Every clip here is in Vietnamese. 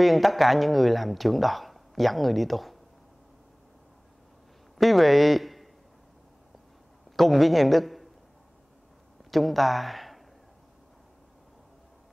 khuyên tất cả những người làm trưởng đoàn, dẫn người đi tu. Quý vị, cùng với nhân đức, chúng ta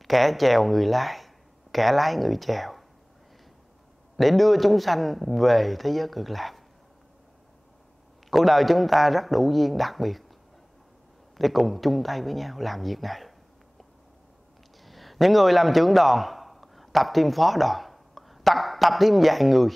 kẻ chèo người lái, kẻ lái người chèo, để đưa chúng sanh về thế giới cực lạc. Cuộc đời chúng ta rất đủ duyên đặc biệt để cùng chung tay với nhau làm việc này. Những người làm trưởng đoàn tập thêm phó đoàn tập tập thêm vài người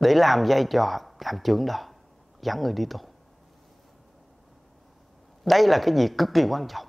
để làm vai trò làm trưởng đoàn dẫn người đi tu đây là cái việc cực kỳ quan trọng.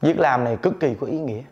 Việc làm này cực kỳ có ý nghĩa.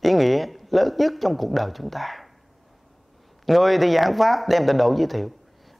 Ý nghĩa lớn nhất trong cuộc đời chúng ta. Người thì giảng pháp, đem tịnh độ giới thiệu.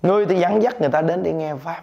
Người thì dẫn dắt người ta đến để nghe pháp.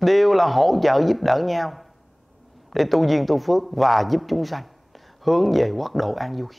Đều là hỗ trợ giúp đỡ nhau để tu duyên tu phước và giúp chúng sanh hướng về quốc độ an vui.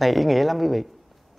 Này, ý nghĩa lắm quý vị.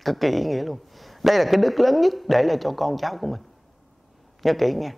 Cực kỳ ý nghĩa luôn. Đây là cái đức lớn nhất để lại cho con cháu của mình. Nhớ kỹ nghe.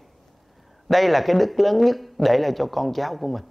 Đây là cái đức lớn nhất để lại cho con cháu của mình.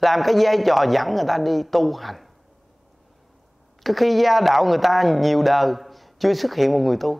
Làm cái vai trò dẫn người ta đi tu hành. Cái khi gia đạo người ta nhiều đời chưa xuất hiện một người tu.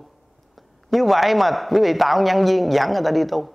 Như vậy mà quý vị tạo nhân viên dẫn người ta đi tu.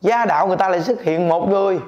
Gia đạo người ta lại xuất hiện một người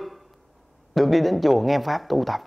được đi đến chùa nghe pháp tu tập.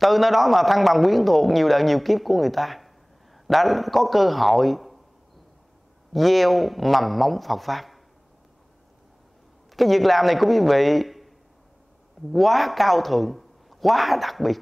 Từ nơi đó mà thăng bằng quyến thuộc, nhiều đời nhiều kiếp của người ta đã có cơ hội gieo mầm móng Phật pháp. Cái việc làm này của quý vị, quá cao thượng, quá đặc biệt.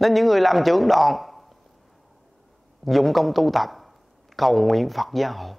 Nên những người làm trưởng đoàn dụng công tu tập, cầu nguyện Phật gia hộ.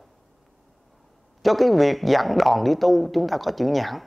Cho cái việc dẫn đoàn đi tu, chúng ta có chữ nhãn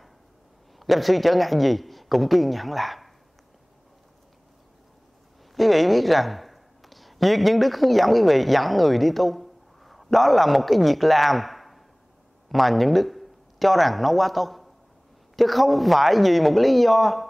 gặp sư trở ngại gì cũng kiên nhẫn làm. Quý vị biết rằng, việc những đức hướng dẫn quý vị dẫn người đi tu, đó là một cái việc làm mà những đức cho rằng nó quá tốt. Chứ không phải vì một cái lý do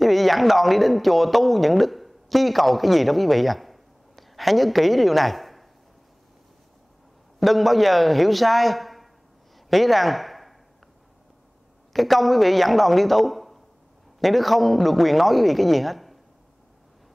quý vị dẫn đoàn đi đến chùa tu những đức chi cầu cái gì đó quý vị à. Hãy nhớ kỹ điều này. Đừng bao giờ hiểu sai, nghĩ rằng cái công quý vị dẫn đoàn đi tu. Nhưng đứa không được quyền nói quý vị cái gì hết.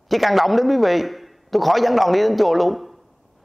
Chỉ cần động đến quý vị, tôi khỏi dẫn đoàn đi đến chùa luôn.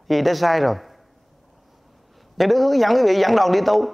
Vì đã sai rồi. Những đứa hướng dẫn quý vị dẫn đoàn đi tu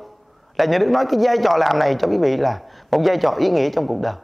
là nhà đứa nói cái vai trò làm này cho quý vị là một vai trò ý nghĩa trong cuộc đời.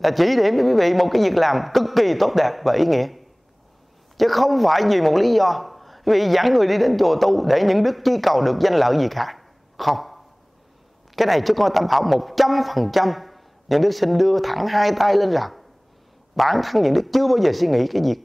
Là chỉ điểm cho quý vị một cái việc làm cực kỳ tốt đẹp và ý nghĩa. Chứ không phải vì một lý do quý vị dẫn người đi đến chùa tu để những đức chi cầu được danh lợi gì cả. Không cái này chúng tôi tam bảo một trăm phần trăm. Những đức xin đưa thẳng hai tay lên rằng bản thân những đức chưa bao giờ suy nghĩ cái việc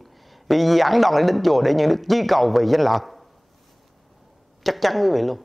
vì giảng đoàn để đến chùa để những đức chi cầu về danh lợi. Chắc chắn quý vị luôn.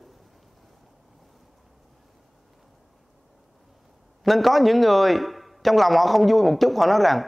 Nên có những người, trong lòng họ không vui một chút, họ nói rằng,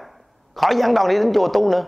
khỏi giảng đoàn đi đến chùa tu nữa.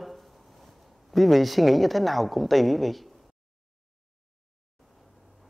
Quý vị suy nghĩ như thế nào cũng tùy quý vị.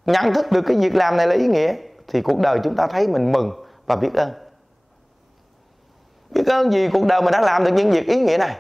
Nhận thức được cái việc làm này là ý nghĩa thì cuộc đời chúng ta thấy mình mừng và biết ơn. Biết ơn vì cuộc đời mình đã làm được những việc ý nghĩa này.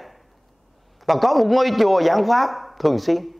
Và có một ngôi chùa giảng pháp thường xuyên,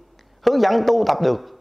hướng dẫn tu tập được.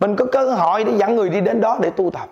Mình có cơ hội để dẫn người đi đến đó để tu tập.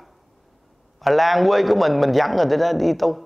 Và làng quê của mình mình dẫn người ta đi tu.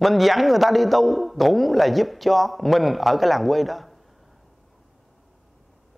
Mình dẫn người ta đi tu cũng là giúp cho mình ở cái làng quê đó.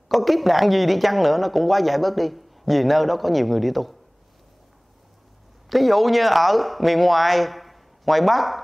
Có kiếp nạn gì đi chăng nữa, nó cũng quá giải bớt đi. Vì nơi đó có nhiều người đi tu thí dụ như ở miền ngoài ngoài bắc,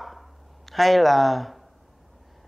hay là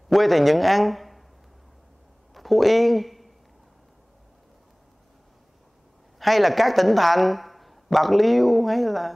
quê thì những ăn phú yên, hay là các tỉnh thành, bạc liêu, hay là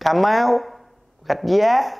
cà mau gạch giá,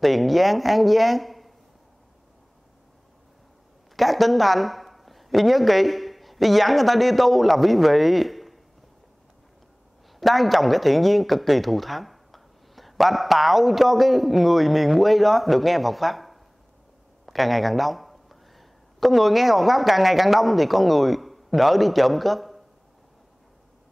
tiền giang, an giang. Các tỉnh thành. Đi nhớ kỹ đi dẫn người ta đi tu là quý vị đang trồng cái thiện duyên cực kỳ thù thắng. Và tạo cho cái người miền quê đó được nghe Phật pháp. Càng ngày càng đông. Có người nghe Phật pháp càng ngày càng đông thì có người đỡ đi trộm cướp.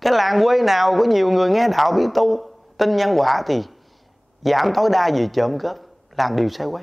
Cái làng quê nào có nhiều người nghe đạo biết tu, tin nhân quả thì giảm tối đa về trộm cướp, làm điều sai quấy.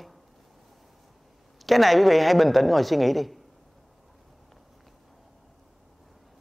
Cái này quý vị hãy bình tĩnh ngồi suy nghĩ đi.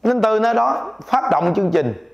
Nên từ nơi đó phát động chương trình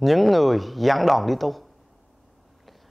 những người dẫn đoàn đi tu.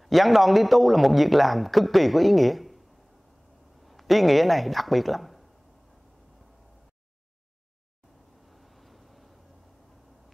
Dẫn đoàn đi tu là một việc làm cực kỳ có ý nghĩa. Ý nghĩa này đặc biệt lắm.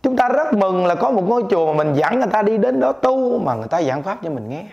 Chúng ta rất mừng là có một ngôi chùa mà mình dẫn người ta đi đến đó tu mà người ta giảng pháp cho mình nghe.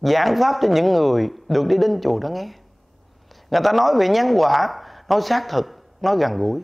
Giảng pháp cho những người được đi đến chùa đó nghe. Người ta nói về nhân quả, nói xác thực, nói gần gũi.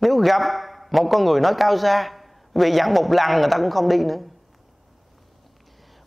Nếu gặp một con người nói cao xa, vì dặn một lần người ta cũng không đi nữa.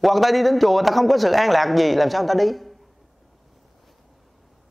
Hoặc ta đi đến chùa, người ta không có sự an lạc gì, làm sao người ta đi?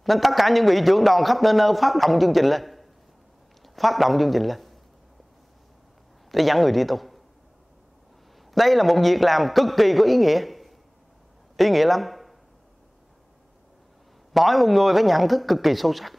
Nên tất cả những vị trưởng đoàn khắp nơi nơi phát động chương trình lên. Phát động chương trình lên. Để dẫn người đi tu. Đây là một việc làm cực kỳ có ý nghĩa. Ý nghĩa lắm. Mỗi một người phải nhận thức cực kỳ sâu sắc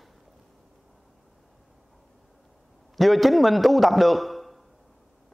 vừa chính mình tu tập được,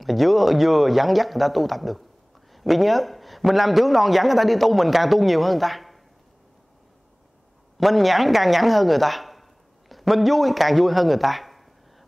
mà vừa vừa dẫn dắt người ta tu tập được. Vì nhớ, mình làm trưởng đoàn dẫn người ta đi tu, mình càng tu nhiều hơn người ta. Mình nhẫn càng nhẫn hơn người ta. Mình vui càng vui hơn người ta.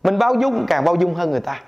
Mình bao dung càng bao dung hơn người ta.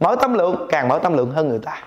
Mở tâm lượng càng mở tâm lượng hơn người ta.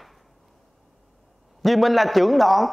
Vì mình là trưởng đoàn,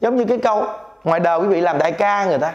giống như cái câu, ngoài đời quý vị làm đại ca người ta.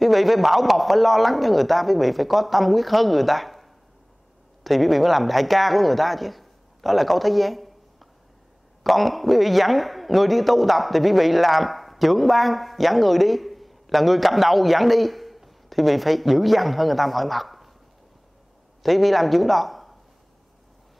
Quý vị phải bảo bọc, phải lo lắng cho người ta. Quý vị phải có tâm quyết hơn người ta thì quý vị mới làm đại ca của người ta chứ. Đó là câu thế gian. Còn quý vị dẫn người đi tu tập thì quý vị làm trưởng ban, dẫn người đi. Là người cầm đầu dẫn đi. Thì vị phải giữ dằn hơn người ta mọi mặt. Thì vì vị làm trưởng đoàn.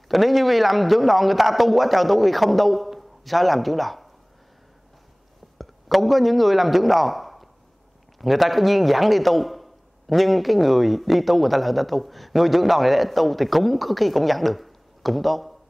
Còn nếu như vì vị làm trưởng đoàn, người ta tu quá trời tu vì vị không tu, sao làm trưởng đoàn? Cũng có những người làm trưởng đoàn, người ta có duyên dẫn đi tu nhưng cái người đi tu người ta là người ta tu. Người trưởng đoàn này để tu thì cũng có khi cũng dẫn được, cũng tốt.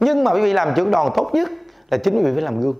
Nhưng mà quý vị làm trưởng đoàn tốt nhất là chính quý vị phải làm gương.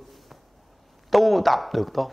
Tu tập được tốt.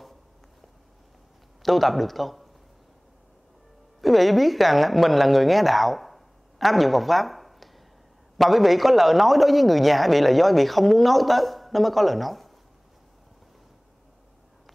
Tu tập được tốt. Quý vị biết rằng mình là người nghe đạo, áp dụng Phật pháp. Mà quý vị có lời nói đối với người nhà quý vị là do quý vị không muốn nói tới, nó mới có lời nói.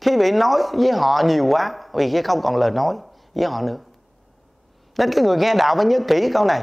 Khi bị nói với họ nhiều quá, vì khi không còn lời nói với họ nữa. Nên cái người nghe đạo phải nhớ kỹ câu này.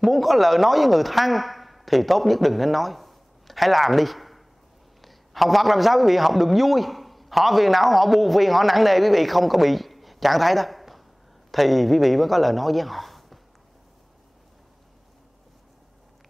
Muốn có lời nói với người thân thì tốt nhất đừng nên nói. Hãy làm đi. Học Phật làm sao quý vị học được vui? Họ phiền não, họ buồn phiền, họ nặng nề, quý vị không có bị trạng thái đó. Thì quý vị mới có lời nói với họ.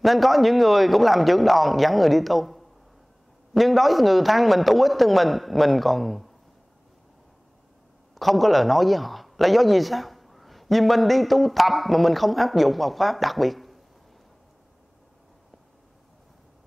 Nên có những người cũng làm trưởng đoàn, dẫn người đi tu. Nhưng đối với người thân mình, tu ít hơn mình mình còn không có lời nói với họ là do gì sao? Vì mình đi tu tập mà mình không áp dụng vào pháp đặc biệt.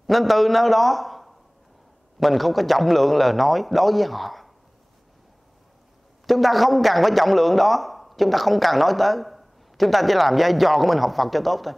Nên từ nơi đó, mình không có trọng lượng lời nói đối với họ. Chúng ta không cần phải trọng lượng đó. Chúng ta không cần nói tới. Chúng ta chỉ làm vai trò của mình học phật cho tốt thôi.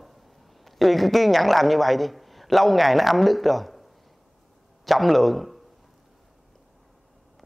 Vì cứ kiên nhẫn làm như vậy đi, lâu ngày nó âm đức rồi. Trọng lượng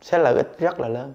sẽ lợi ích rất là lớn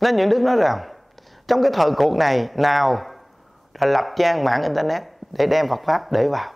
nên những đức nói rằng, trong cái thời cuộc này, nào là lập trang mạng internet để đem Phật pháp để vào,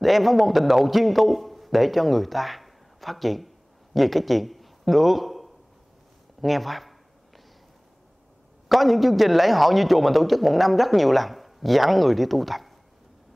để em phát môn tịnh độ chuyên tu để cho người ta phát triển vì cái chuyện được nghe pháp. Có những chương trình lễ hội như chùa mình tổ chức một năm rất nhiều lần, dẫn người đi tu tập.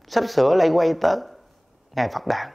Sắp sửa lay quay tới ngày Phật đản,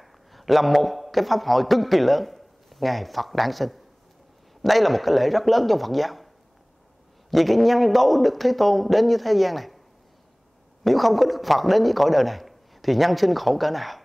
là một cái pháp hội cực kỳ lớn ngày Phật đản sinh đây là một cái lễ rất lớn trong Phật giáo. Vì cái nhân tố Đức Thế Tôn đến với thế gian này, nếu không có Đức Phật đến với cõi đời này, thì nhân sinh khổ cỡ nào?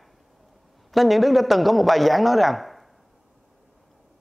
Nên những đức đã từng có một bài giảng nói rằng,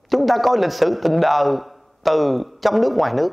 chúng ta coi lịch sử từng đời từ trong nước ngoài nước.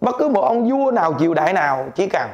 Bất cứ một ông vua nào, triều đại nào, chỉ cần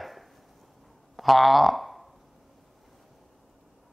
họ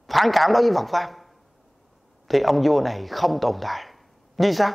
phản cảm đối với Phật pháp, thì ông vua này không tồn tại. Vì sao?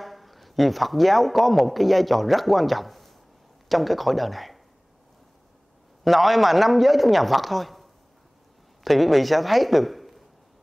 Vì Phật giáo có một cái vai trò rất quan trọng trong cái cõi đời này. Nội mà năm giới trong nhà Phật thôi, thì quý vị sẽ thấy được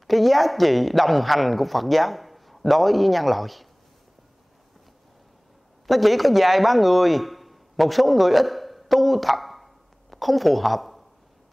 cái giá trị đồng hành của Phật giáo đối với nhân loại. Nó chỉ có vài ba người, một số người ít tu tập, không phù hợp,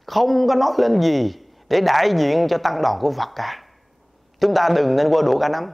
không có nói lên gì để đại diện cho tăng đoàn của Phật cả. Chúng ta đừng nên quơ đũa cả năm.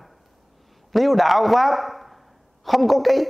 nếu đạo pháp không có cái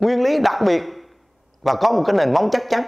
nguyên lý đặc biệt và có một cái nền móng chắc chắn.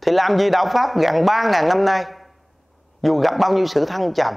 Thì làm gì đạo pháp gần ba ngàn năm nay, dù gặp bao nhiêu sự thăng trầm,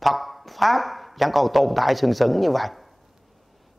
phật pháp chẳng còn tồn tại sừng sững như vậy.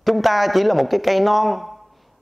Chúng ta chỉ là một cái cây non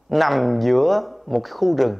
nằm giữa một cái khu rừng.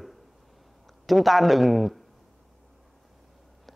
Chúng ta đừng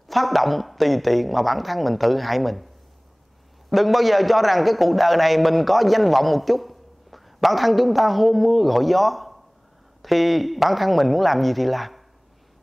phát động tùy tiện mà bản thân mình tự hại mình. Đừng bao giờ cho rằng cái cuộc đời này mình có danh vọng một chút bản thân chúng ta hô mưa gọi gió, thì bản thân mình muốn làm gì thì làm.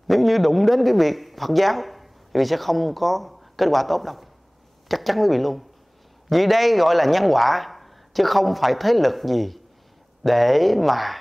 Nếu như đụng đến cái việc phật giáo, thì sẽ không có kết quả tốt đâu. Chắc chắn quý vị luôn. Vì đây gọi là nhân quả, chứ không phải thế lực gì để mà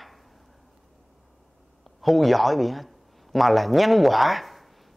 hù giỏi bị hết. Mà là nhân quả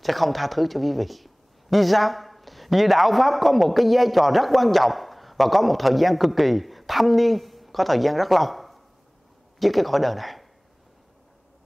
sẽ không tha thứ cho quý vị. Vì sao? Vì đạo pháp có một cái vai trò rất quan trọng và có một thời gian cực kỳ thâm niên có thời gian rất lâu với cái cõi đời này.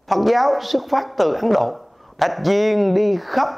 Phật giáo xuất phát từ Ấn Độ đã chuyên đi khắp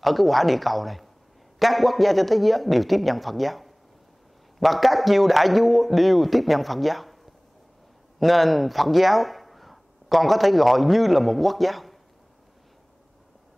ở cái quả địa cầu này. Các quốc gia trên thế giới đều tiếp nhận Phật giáo. Và các triều đại vua đều tiếp nhận Phật giáo. Nên Phật giáo còn có thể gọi như là một quốc giáo.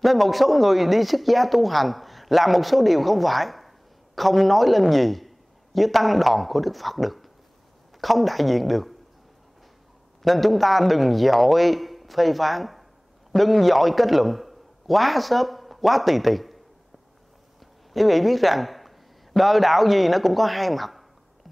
Nên một số người đi xuất gia tu hành làm một số điều không phải, không nói lên gì với tăng đoàn của Đức Phật được không đại diện được. Nên chúng ta đừng dội phê phán, đừng dội kết luận quá sớm quá tùy tiện quý vị biết rằng, đời đạo gì nó cũng có hai mặt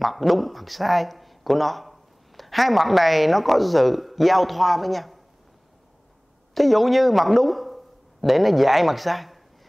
mặt đúng, mặt sai của nó. Hai mặt này nó có sự giao thoa với nhau. Thí dụ như mặt đúng, để nó dạy mặt sai.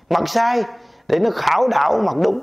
Mặt sai, để nó khảo đảo mặt đúng.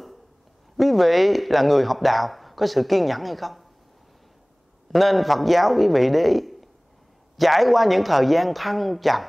Quý vị là người học đạo, có sự kiên nhẫn hay không? Nên phật giáo, quý vị để ý, trải qua những thời gian thăng trầm,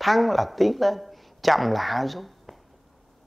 thăng là tiến lên, trầm là hạ xuống.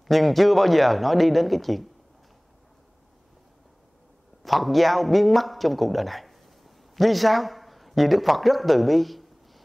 Nhưng chưa bao giờ nói đi đến cái chuyện Phật giáo biến mất trong cuộc đời này. Vì sao? Vì Đức Phật rất từ bi.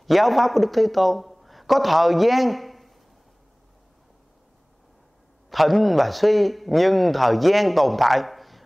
Giáo pháp của Đức Thế Tôn Có thời gian Thịnh và suy, Nhưng thời gian tồn tại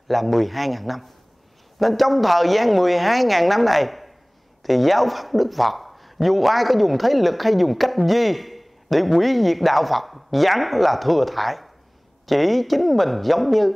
Là 12.000 năm. Nên trong thời gian 12.000 năm này, Thì giáo pháp Đức Phật, Dù ai có dùng thế lực hay dùng cách gì Để quỷ diệt đạo Phật, Vẫn là thừa thải. Chỉ chính mình giống như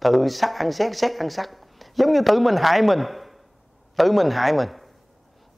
tự sắc ăn xét xét ăn sắc. Giống như tự mình hại mình, tự mình hại mình.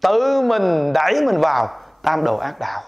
Tự mình đẩy mình vào tam đồ ác đạo.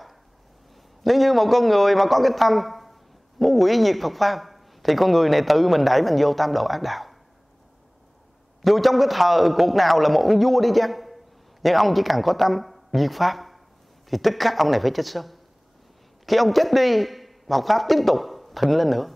Nếu như một con người mà có cái tâm muốn quỷ diệt Phật pháp, thì con người này tự mình đẩy mình vô tam đồ ác đạo dù trong cái thời cuộc nào là một ông vua đi chăng, nhưng ông chỉ cần có tâm diệt pháp, thì tức khắc ông này phải chết sớm. Khi ông chết đi Phật pháp tiếp tục thịnh lên nữa.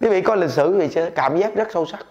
Quý vị coi lịch sử thì sẽ cảm giác rất sâu sắc.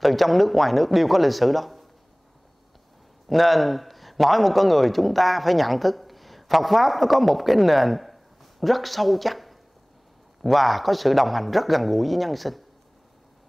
Từ trong nước ngoài nước đều có lịch sử đó. Nên mỗi một con người chúng ta phải nhận thức, Phật pháp nó có một cái nền rất sâu chắc và có sự đồng hành rất gần gũi với nhân sinh.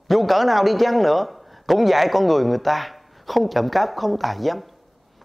Dù cỡ nào đi chăng nữa cũng dạy con người người ta, không chậm cáp, không tài dâm,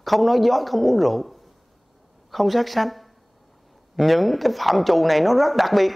không nói dối, không uống rượu, không sát sanh. Những cái phạm trù này nó rất đặc biệt,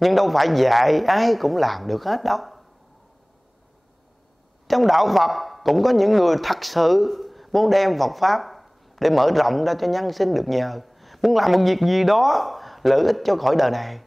nhưng đâu phải dạy ai cũng làm được hết đâu. Trong đạo phật cũng có những người thật sự muốn đem phật pháp để mở rộng ra cho nhân sinh được nhờ. Muốn làm một việc gì đó lợi ích cho khỏi đời này,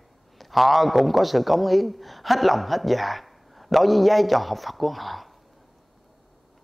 họ cũng có sự cống hiến hết lòng hết dạ đối với vai trò học phật của họ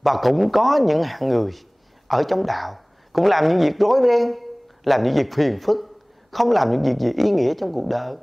và cũng có những hạng người ở trong đạo cũng làm những việc rối ren, làm những việc phiền phức, không làm những việc gì ý nghĩa trong cuộc đời.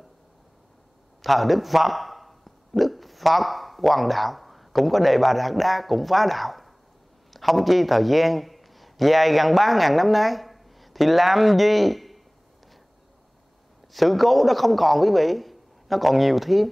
Thờ đức phật đức phật hoàng đạo cũng có đề bà đạt đa cũng phá đạo. Không chi thời gian, dài gần ba ngàn năm nay, thì làm gì? Sự cố đó không còn quý vị, nó còn nhiều thêm.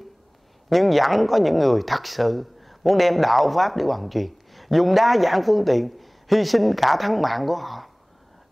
Nhưng vẫn có những người thật sự muốn đem đạo pháp để hoàn truyền dùng đa dạng phương tiện, hy sinh cả thắng mạng của họ,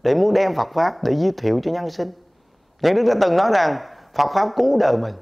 để muốn đem Phật pháp để giới thiệu cho nhân sinh. Những đức đã từng nói rằng, Phật pháp cứu đời mình.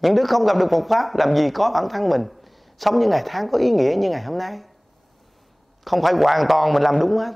Những đứa không gặp được Phật pháp, làm gì có bản thân mình? Sống những ngày tháng có ý nghĩa như ngày hôm nay. Không phải hoàn toàn mình làm đúng hết,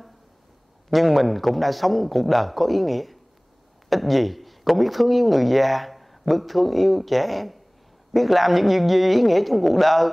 nhưng mình cũng đã sống cuộc đời có ý nghĩa. Ít gì, cũng biết thương yêu người già, biết thương yêu trẻ em, biết làm những việc gì ý nghĩa trong cuộc đời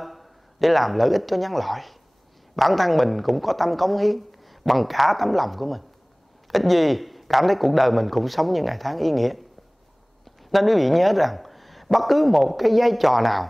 để làm lợi ích cho nhân loại bản thân mình cũng có tâm cống hiến bằng cả tấm lòng của mình. Ít gì cảm thấy cuộc đời mình cũng sống như ngày tháng ý nghĩa. Nên quý vị nhớ rằng, bất cứ một cái vai trò nào,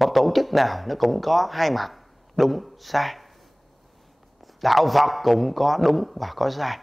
một tổ chức nào nó cũng có hai mặt, đúng, sai. Đạo phật cũng có đúng và có sai.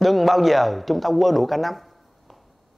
Đừng bao giờ chúng ta quơ đủ cả năm.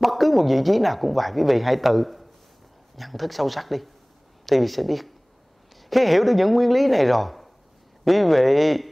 Bất cứ một vị trí nào cũng vậy, quý vị hãy tự nhận thức sâu sắc đi. Thì vị sẽ biết. Khi hiểu được những nguyên lý này rồi quý vị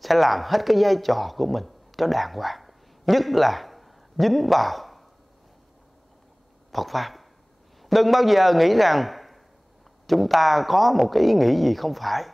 sẽ làm hết cái vai trò của mình cho đàng hoàng, nhất là dính vào Phật pháp. Đừng bao giờ nghĩ rằng chúng ta có một cái ý nghĩ gì không phải.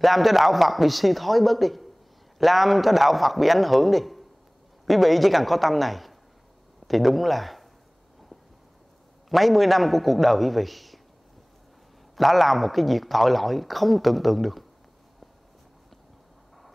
Làm cho đạo Phật bị suy thoái bớt đi, làm cho đạo Phật bị ảnh hưởng đi. Quý vị chỉ cần có tâm này thì đúng là mấy mươi năm của cuộc đời quý vị đã làm một cái việc tội lỗi không tưởng tượng được.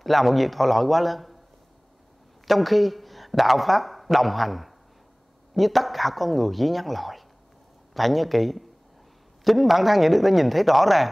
Làm một việc tội lỗi quá lớn. Trong khi đạo pháp đồng hành với tất cả con người với nhân loại phải nhớ kỹ, chính bản thân những đức đã nhìn thấy rõ ràng.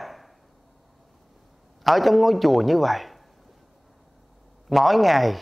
Ở trong ngôi chùa như vậy, mỗi ngày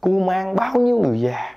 cu mang bao nhiêu người già,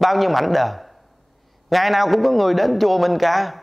bao nhiêu mảnh đời. Ngày nào cũng có người đến chùa mình cả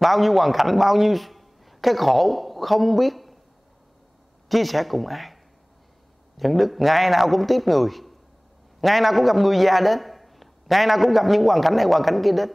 bao nhiêu hoàn cảnh, bao nhiêu cái khổ, không biết chia sẻ cùng ai. Những đức ngày nào cũng tiếp người, ngày nào cũng gặp người già đến, ngày nào cũng gặp những hoàn cảnh này, hoàn cảnh kia đến.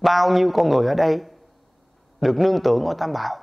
Bao nhiêu con người ở đây được nương tựa ngôi tam bảo.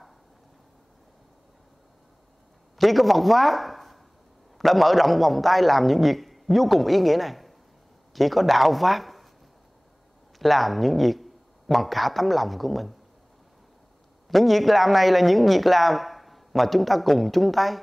Chỉ có Phật pháp đã mở rộng vòng tay làm những việc vô cùng ý nghĩa này. Chỉ có đạo pháp làm những việc bằng cả tấm lòng của mình. Những việc làm này là những việc làm mà chúng ta cùng chung tay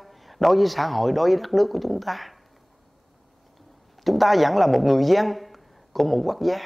đối với xã hội, đối với đất nước của chúng ta. Chúng ta vẫn là một người dân của một quốc gia.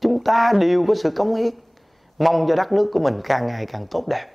Chúng ta đều có sự cống hiến, mong cho đất nước của mình càng ngày càng tốt đẹp.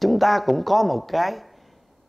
Chúng ta cũng có một cái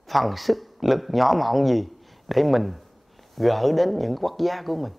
phần sức lực nhỏ mọn gì để mình gỡ đến những quốc gia của mình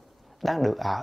đang được ở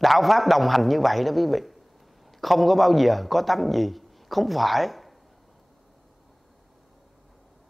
đạo pháp đồng hành như vậy đó quý vị. Không có bao giờ có tấm gì. Không phải.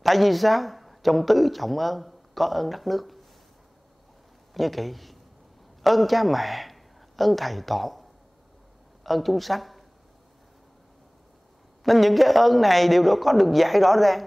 Tại vì sao? Trong tứ trọng ơn, có ơn đất nước. Như kỳ ơn cha mẹ, ơn thầy tổ, ơn chúng sanh. Nên những cái ơn này đều đó có được giải rõ ràng.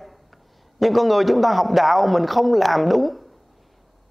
Nhưng con người chúng ta học đạo, mình không làm đúng,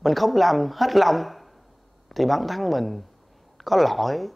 mình không làm hết lòng, thì bản thân mình có lỗi.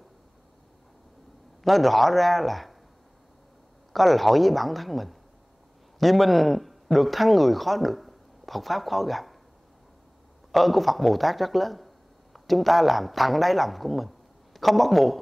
Nói rõ ra là có lỗi với bản thân mình. Vì mình được thân người khó được, Phật Pháp khó gặp. Ơn của Phật Bồ Tát rất lớn. Chúng ta làm tặng đáy lòng của mình. Không bắt buộc,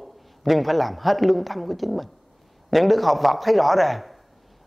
nhưng phải làm hết lương tâm của chính mình. Những đức học Phật thấy rõ ràng,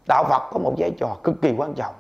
đạo Phật có một vai trò cực kỳ quan trọng.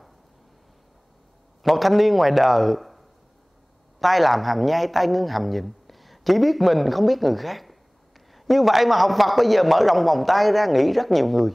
Một thanh niên ngoài đời, tay làm hàm nhai, tay ngưng hàm nhịn chỉ biết mình, không biết người khác. Như vậy mà học Phật bây giờ mở rộng vòng tay ra nghĩ rất nhiều người,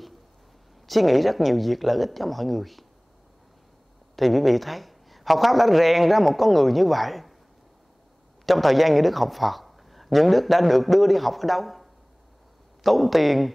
suy nghĩ rất nhiều việc lợi ích cho mọi người. Thì quý vị thấy, học pháp đã rèn ra một con người như vậy. Trong thời gian những đức học Phật, những đức đã được đưa đi học ở đâu? Tốn tiền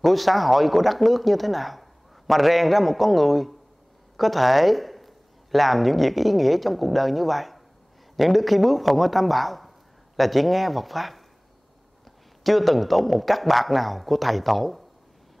của xã hội, của đất nước như thế nào? Mà rèn ra một con người có thể làm những việc ý nghĩa trong cuộc đời như vậy những đức khi bước vào ngôi tam bảo là chỉ nghe Phật pháp. Chưa từng tốn một cắt bạc nào của thầy tổ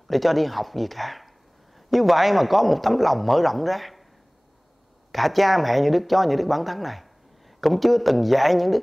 để cho đi học gì cả. Như vậy mà có một tấm lòng mở rộng ra. Cả cha mẹ như đức cho, những đức bản thân này cũng chưa từng dạy những đức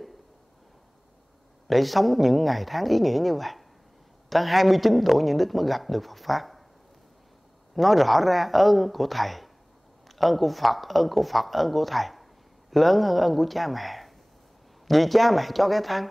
để sống những ngày tháng ý nghĩa như vậy. Tới 29 tuổi, những đức mới gặp được Phật Pháp. Nói rõ ra ơn của thầy, ơn của Phật, ơn của Phật, ơn của thầy lớn hơn ơn của cha mẹ. Vì cha mẹ cho cái thân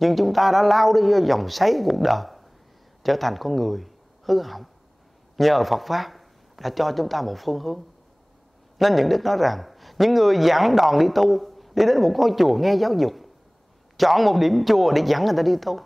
nhưng chúng ta đã lao đi vô dòng xoáy cuộc đời, trở thành con người hư hỏng. Nhờ Phật Pháp đã cho chúng ta một phương hướng. Nên những đức nói rằng, những người dẫn đoàn đi tu, đi đến một ngôi chùa nghe giáo dục, chọn một điểm chùa để dẫn người ta đi tu.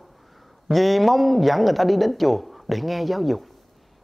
Vì mong dẫn người ta đi đến chùa để nghe giáo dục,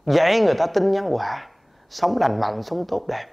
dạy người ta tin nhân quả, sống lành mạnh, sống tốt đẹp.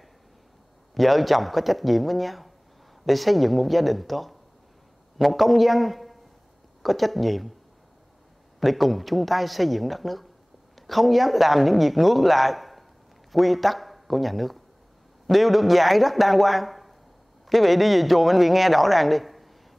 Vợ chồng có trách nhiệm với nhau để xây dựng một gia đình tốt. Một công dân có trách nhiệm để cùng chung tay xây dựng đất nước. Không dám làm những việc ngược lại quy tắc của nhà nước. Điều được dạy rất đàng hoàng. Quý vị đi về chùa mình vị nghe rõ ràng đi.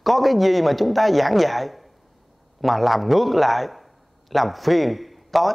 Có cái gì mà chúng ta giảng dạy mà làm ngược lại, làm phiền tối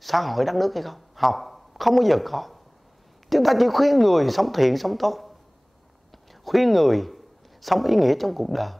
xã hội đất nước hay không? Không không bao giờ có. Chúng ta chỉ khuyên người sống thiện, sống tốt khuyên người sống ý nghĩa trong cuộc đời.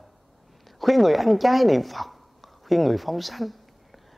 Khuyên người ăn chay niệm phật. Khuyên người phóng sanh.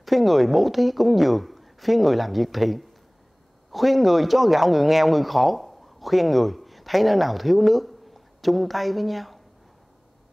Khuyên người bố thí cúng dường. Khuyên người làm việc thiện. Khuyên người cho gạo người nghèo người khổ. Khuyên người thấy nơi nào thiếu nước, chung tay với nhau.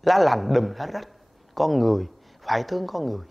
Lá lành đùm lá rách, con người phải thương con người.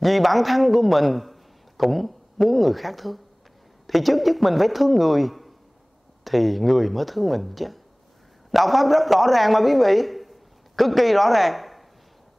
Vì bản thân của mình cũng muốn người khác thương. Thì trước nhất mình phải thương người, thì người mới thương mình chứ đạo pháp rất rõ ràng mà quý vị. Cực kỳ rõ ràng.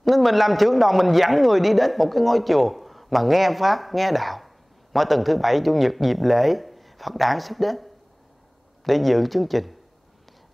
Nên mình làm trưởng đoàn, mình dẫn người đi đến một cái ngôi chùa mà nghe pháp, nghe đạo. Mỗi tuần thứ bảy, chủ nhật, dịp lễ, phật đản sắp đến để dự chương trình.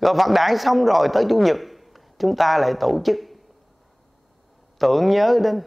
Rồi phật đản xong rồi, tới chủ nhật, chúng ta lại tổ chức. Tưởng nhớ đến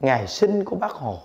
ngày sinh của bác hồ.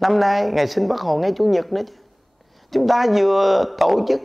Năm nay ngày sinh bác hồ ngay chủ nhật nữa chứ. Chúng ta vừa tổ chức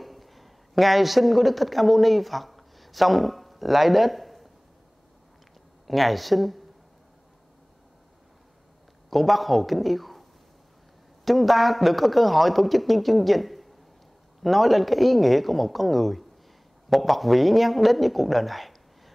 ngày sinh của đức thích ca mâu ni phật, xong lại đến. Ngày sinh của bác hồ kính yêu. Chúng ta được có cơ hội tổ chức những chương trình nói lên cái ý nghĩa của một con người, một bậc vĩ nhân đến với cuộc đời này.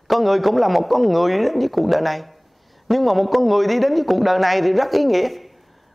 Con người cũng là một con người đến với cuộc đời này. Nhưng mà một con người đi đến với cuộc đời này thì rất ý nghĩa.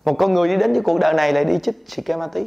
Một con người đi đến với cuộc đời này lại đi chích xì ke ma tí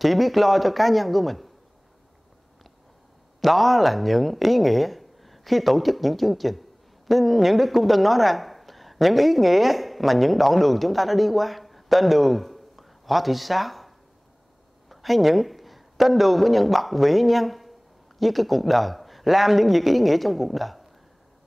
chỉ biết lo cho cá nhân của mình. Đó là những ý nghĩa khi tổ chức những chương trình. Nên những đức cũng từng nói rằng, những ý nghĩa mà những đoạn đường chúng ta đã đi qua, tên đường võ thị sáu, hay những tên đường của những bậc vĩ nhân với cái cuộc đời, làm những việc ý nghĩa trong cuộc đời,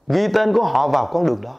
ghi tên của họ vào con đường đó.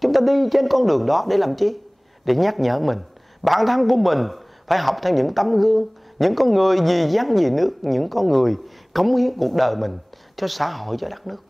Chúng ta đi trên con đường đó để làm chi? Để nhắc nhở mình. Bản thân của mình phải học theo những tấm gương những con người vì dân vì nước, những con người cống hiến cuộc đời mình cho xã hội, cho đất nước.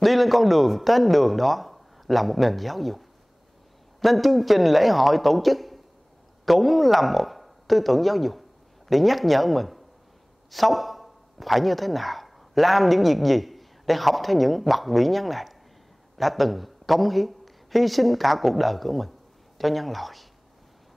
Đi lên con đường, tên đường đó là một nền giáo dục. Nên chương trình lễ hội tổ chức cũng là một tư tưởng giáo dục để nhắc nhở mình sống phải như thế nào, làm những việc gì để học theo những bậc vĩ nhân này đã từng cống hiến, hy sinh cả cuộc đời của mình cho nhân loại.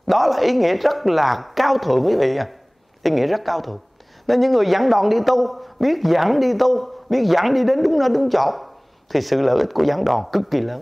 Đó là ý nghĩa rất là cao thượng quý vị à ý nghĩa rất cao thượng. Nên những người dẫn đoàn đi tu, biết dẫn đi tu, biết dẫn đi đến đúng nơi, đúng chỗ, thì sự lợi ích của dẫn đoàn cực kỳ lớn.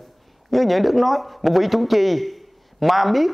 Như những đức nói, một vị chủ trì mà biết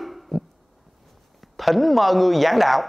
thỉnh mời người giảng đạo,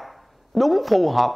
đúng phù hợp,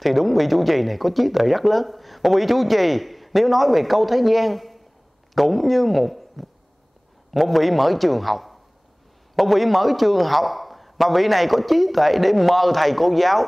thì đúng vị chủ trì này có trí tuệ rất lớn. Một vị chủ trì, nếu nói về câu thế gian, cũng như một một vị mở trường học. Một vị mở trường học mà vị này có trí tuệ để mời thầy cô giáo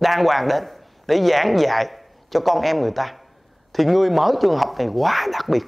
đàng hoàng đến để giảng dạy cho con em người ta. Thì người mở trường học này quá đặc biệt.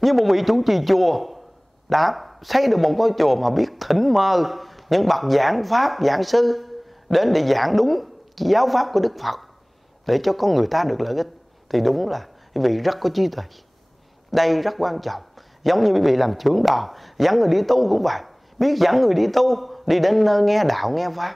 Như một vị chủ trì chùa đã xây được một ngôi chùa mà biết thỉnh mơ những bậc giảng pháp, giảng sư đến để giảng đúng giáo pháp của đức phật để cho con người ta được lợi ích. Thì đúng là quý vị rất có trí tuệ. Đây rất quan trọng. Giống như quý vị làm trưởng đoàn dẫn người đi tu cũng vậy. Biết dẫn người đi tu, đi đến nơi nghe đạo, nghe pháp,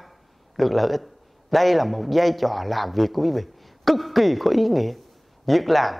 được lợi ích đây là một vai trò làm việc của quý vị. Cực kỳ có ý nghĩa. Việc làm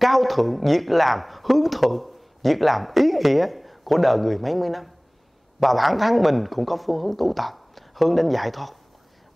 cao thượng, việc làm hướng thượng, việc làm ý nghĩa của đời người mấy mươi năm. Và bản thân mình cũng có phương hướng tu tập, hướng đến giải thoát.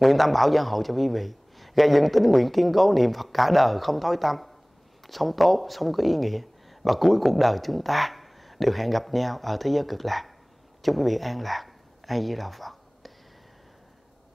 Nguyện tam bảo gia hộ cho quý vị, gây dựng tính nguyện kiên cố niệm phật cả đời không thói tâm sống tốt, sống có ý nghĩa. Và cuối cuộc đời chúng ta đều hẹn gặp nhau ở thế giới cực lạc. Chúc quý vị an lạc. Ai di đà phật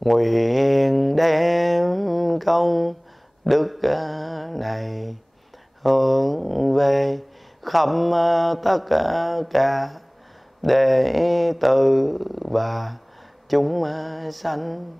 nguyện đem công đức à, này hướng về khắp à, tất cả đệ tử và chúng à, sanh,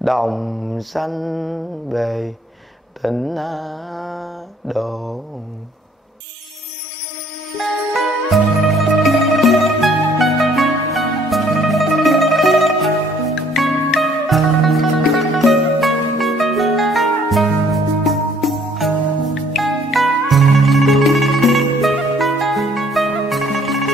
đồng sanh về tịnh độ Thank you.